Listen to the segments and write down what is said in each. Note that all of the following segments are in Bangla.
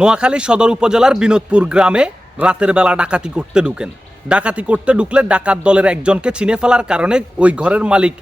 নোয়াখালী সদর উপজেলার বিনোদপুর গ্রামে রাতের বেলা ডাকাতি করতে ঢুকেন। ডাকাতি করতে ঢুকলে ডাকাত দলের একজনকে চিনে ফেলার কারণে ওই ঘরের মালিক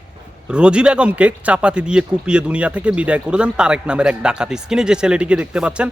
রোজি বেগমকে চাপাতি দিয়ে কুপিয়ে দুনিয়া থেকে বিদায় করে দেন তারেক নামের এক ডাকাত স্ক্রিনে যে ছেলেটিকে দেখতে পাচ্ছেন,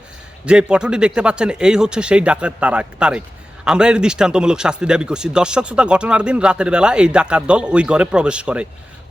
যে পটটি দেখতে পাচ্ছেন, এই হচ্ছে সেই ডাকাত তারাক তারেক। আমরা এর দৃষ্টান্তমূলক শাস্তি দাবি করছি। দর্শক শ্রোতা, ঘটনার দিন রাতের বেলা এই ডাকাত দল ওই ঘরে প্রবেশ করে।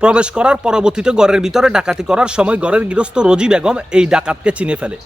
প্রবেশ করার পরবর্তীতে ঘরের ভিতরে ডাকাতি করার সময় ঘরের গৃহস্থ রোজি বেগম এই ডাকাতকে চিনে ফেলে।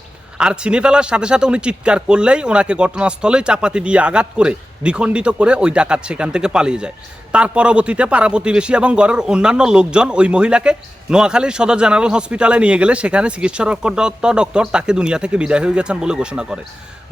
আর চিনে ফেলার সাথে সাথে উনি চিৎকার করলেই ওনাকে ঘটনাস্থলেই চাপাতি দিয়ে আঘাত করে, দ্বিখণ্ডিত করে ওই ডাকাত সেখান থেকে পালিয়ে যায়। তার পরবর্তীতে পাড়া প্রতিবেশী এবং ঘরের অন্যান্য লোকজন ওই মহিলাকে নোয়াখালীর সদর জেনারেল হসপিটালে নিয়ে গেলে সেখানে চিকিৎসারত ডক্টর তাকে দুনিয়া থেকে বিদায় হয়ে গেছেন বলে ঘোষণা করে।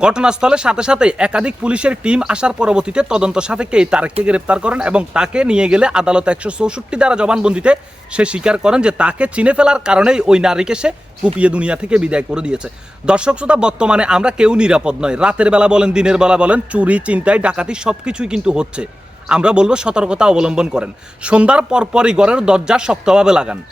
ঘটনাস্থলের সাথে সাথে একাধিক পুলিশের টিম আসার পরবর্তীতে তদন্ত সাপেক্ষে এই তারেককে গ্রেপ্তার করেন এবং তাকে নিয়ে গেলে আদালত একশো চৌষট্টি দ্বারা জবানবন্দিতে সে স্বীকার করেন যে তাকে চিনে ফেলার কারণেই ওই নারীকে সে কুপিয়ে দুনিয়া থেকে বিদায় করে দিয়েছে। দর্শক শ্রোতা, বর্তমানে আমরা কেউ নিরাপদ নয়। রাতের বেলা বলেন, দিনের বেলা বলেন, চুরি, চিন্তায়, ডাকাতি সব কিছুই কিন্তু হচ্ছে। আমরা বলব, সতর্কতা অবলম্বন করেন। সন্ধ্যার পরপরই ঘরের দরজা শক্তভাবে লাগান।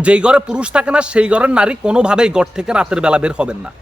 যেই ঘরে পুরুষ থাকে না, সেই ঘরের নারী কোনোভাবেই ঘর থেকে রাতের বেলা বের হবেন না।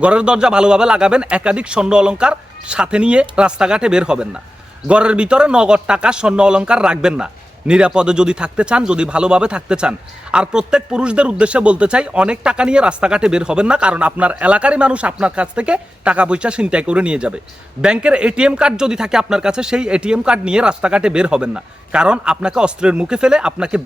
ঘরের দরজা ভালোভাবে লাগাবেন, একাধিক স্বর্ণ অলংকার সাথে নিয়ে রাস্তাঘাটে বের হবেন না। ঘরের ভিতরে নগদ টাকা, স্বর্ণ অলংকার রাখবেন না। নিরাপদে যদি থাকতে চান, যদি ভালোভাবে থাকতে চান। আর প্রত্যেক পুরুষদের উদ্দেশ্যে বলতে চাই, অনেক টাকা নিয়ে রাস্তাঘাটে বের হবেন না, কারণ আপনার এলাকারই মানুষ আপনার কাছ থেকে টাকা পয়সা ছিনতাই করে নিয়ে যাবে। ব্যাংকের এটিএম কার্ড যদি থাকে আপনার কাছে, সেই এটিএম কার্ড নিয়ে রাস্তাঘাটে বের হবেন না। কারণ আপনাকে অস্ত্রের মুখে ফেলে, আপনাকে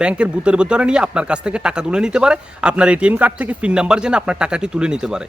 ব্যাংকের বুথের ভেতরে নিয়ে আপনার কাছ থেকে টাকা তুলে নিতে পারে। আপনার এটিএম কার্ড থেকে পিন নাম্বার জেনে আপনার টাকাটি তুলে নিতে পারে।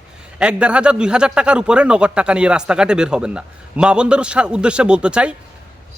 এক দেড় হাজার, দুই হাজার টাকার উপরে নগদ টাকা নিয়ে রাস্তাঘাটে বের হবেন না। মা বোনদের উদ্দেশ্যে বলতে চাই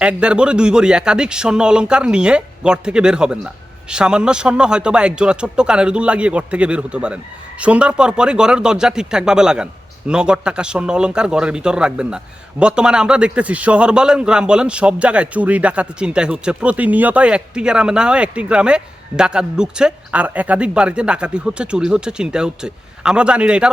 এক দেড় বড়ি, দুই বড়ি একাধিক স্বর্ণ অলংকার নিয়ে ঘর থেকে বের হবেন না। সামান্য স্বর্ণ হয়তো বা একজোড়া ছোট্ট কানের দুল লাগিয়ে ঘর থেকে বের হতে পারেন। সন্ধ্যার পর পরই ঘরের দরজা ঠিকঠাকভাবে লাগান। নগদ টাকা স্বর্ণ অলংকার ঘরের ভিতরে রাখবেন না। বর্তমানে আমরা দেখতেছি, শহর বলেন, গ্রাম বলেন, সব জায়গায় চুরি, ডাকাতি চিন্তায় হচ্ছে। প্রতিনিয়তই একটি গ্রামে না হয়, একটি গ্রামে ডাকাত ঢুকছে আর একাধিক বাড়িতে ডাকাতি হচ্ছে, চুরি হচ্ছে চিন্তায় হচ্ছে। আমরা জানি না এটার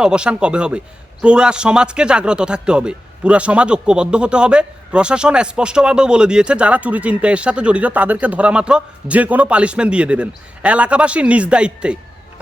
অবসান কবে হবে। পুরা সমাজকে জাগ্রত থাকতে হবে। পুরা সমাজ ঐক্যবদ্ধ হতে হবে। প্রশাসন স্পষ্টভাবে বলে দিয়েছে, যারা চুরি চিন্তায়ের সাথে জড়িত, তাদেরকে ধরা মাত্র যে কোনো পালিশমেন্ট দিয়ে দেবেন। এলাকাবাসী নিজ দায়িত্বে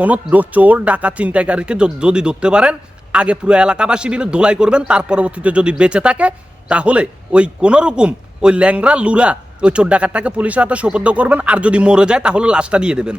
কোনো চোর, ডাকাত চিন্তাকারীকে যদি ধরতে পারেন, আগে পুরো এলাকাবাসী মিলে ধোলাই করবেন, তার পরবর্তীতে যদি বেঁচে থাকে, তাহলে ওই কোনো রকম ওই ল্যাংরা লুরা, ওই চোর, ডাকাতটাকে পুলিশের হাতে সোপর্দ করবেন, আর যদি মরে যায়, তাহলে লাশটা দিয়ে দেবেন।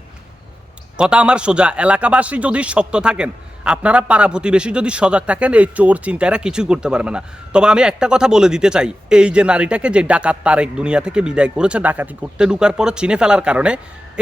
কথা আমার সোজা। এলাকাবাসী যদি শক্ত থাকেন আপনারা পাড়া প্রতিবেশী যদি সজাগ থাকেন, এই চোর চিন্তায়রা কিছুই করতে পারবে না। তবে আমি একটা কথা বলে দিতে চাই। এই যে নারীটাকে যে ডাকাত তারেক দুনিয়া থেকে বিদায় করেছে, ডাকাতি করতে ঢুকার পর চিনে ফেলার কারণে,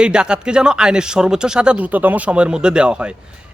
এই ডাকাতকে যেন আইনের সর্বোচ্চ সাজা দ্রুততম সময়ের মধ্যে দেওয়া হয়।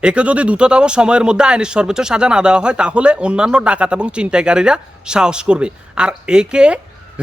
একে যদি দ্রুততম সময়ের মধ্যে আইনের সর্বোচ্চ সাজা না দেওয়া হয়, তাহলে অন্যান্য ডাকাত এবং চিন্তাইকারীরা সাহস করবে। আর একে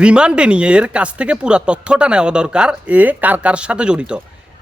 রিমান্ডে নিয়ে এর কাছ থেকে পুরা তথ্যটা নেওয়া দরকার, এ কার কার সাথে জড়িত।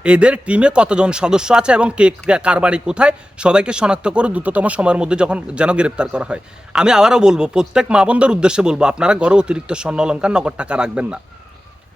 এদের টিমে কতজন সদস্য আছে এবং কে কার বাড়ি কোথায়, সবাইকে শনাক্ত করে দ্রুততম সময়ের মধ্যে যখন যেন গ্রেপ্তার করা হয়। আমি আবারও বলব, প্রত্যেক মা বোনদের উদ্দেশ্যে বলব, আপনারা ঘরে অতিরিক্ত স্বর্ণ অলঙ্কার নগদ টাকা রাখবেন না।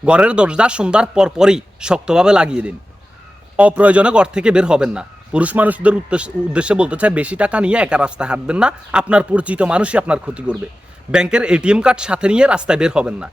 ঘরের দরজা সন্ধ্যার পর পরই শক্তভাবে লাগিয়ে দিন। অপ্রয়োজনে ঘর থেকে বের হবেন না। পুরুষ মানুষদের উদ্দেশ্য- বলতে চাই, বেশি টাকা নিয়ে একা রাস্তায় হাঁটবেন না। আপনার পরিচিত মানুষই আপনার ক্ষতি করবে। ব্যাংকের এটিএম কার্ড সাথে নিয়ে রাস্তায় বের হবেন না।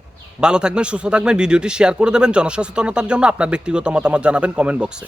ভালো থাকবেন, সুস্থ থাকবেন, ভিডিওটি শেয়ার করে দেবেন, জনসচেতনতার জন্য আপনার ব্যক্তিগত মতামত জানাবেন কমেন্ট বক্সে।